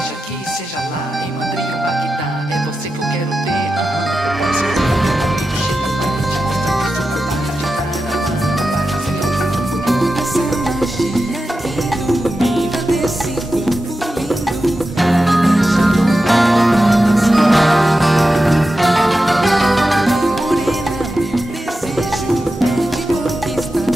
seja aqui, seja lá, em Madrid ou Bagdá.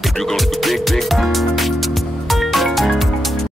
big, big, be big, big.